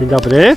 Dzień dobry.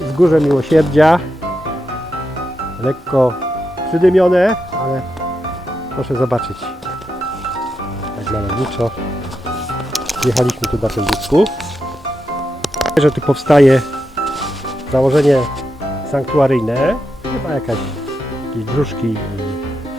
Wzgórze Miłosierdzia. Lekko przydymione, ale proszę zobaczyć. Tak malowniczo. Jechaliśmy tu na tym wózku. Że tu powstaje założenie sanktuaryjne. Chyba jakaś, jakieś y,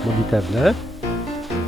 modlitewne.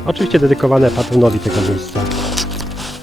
Oczywiście dedykowane patronowi tego miejsca,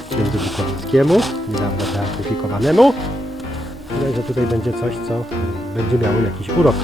księdzu Wikowickiemu, niedawno beatyfikowanemu. Myślę, że tutaj będzie coś, co będzie miało jakiś urok.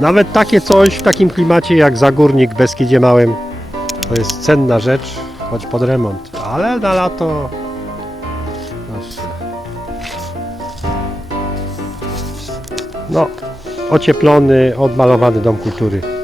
Nawet takie coś w takim klimacie jak Zagórnik Beskidzie Małym to jest cenna rzecz, choć pod remont, ale na lato. No, ocieplony, odmalowany dom kultury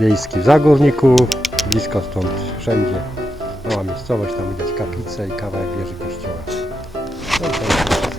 wiejski w Zagórniku, blisko stąd wszędzie. Mała miejscowość, tam widać kaplicę i kawałek wieży kościoła. No to jest.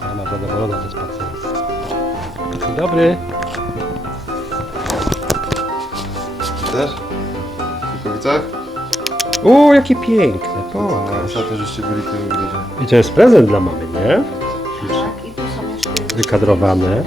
Mama zadowolona ze spaceru. Dzień dobry. Też? W Kikowicach? O, jakie piękne, Tak, popatrz. ostatnio żeście byli w tym. I to jest prezent dla mamy, nie? Tak, i tu są jeszcze, Wykadrowane.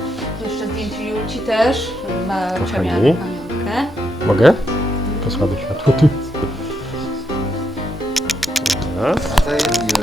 Też. Ma Kochani. ciamia pamiątkę. Mogę? To słabe światło. A to jest ile?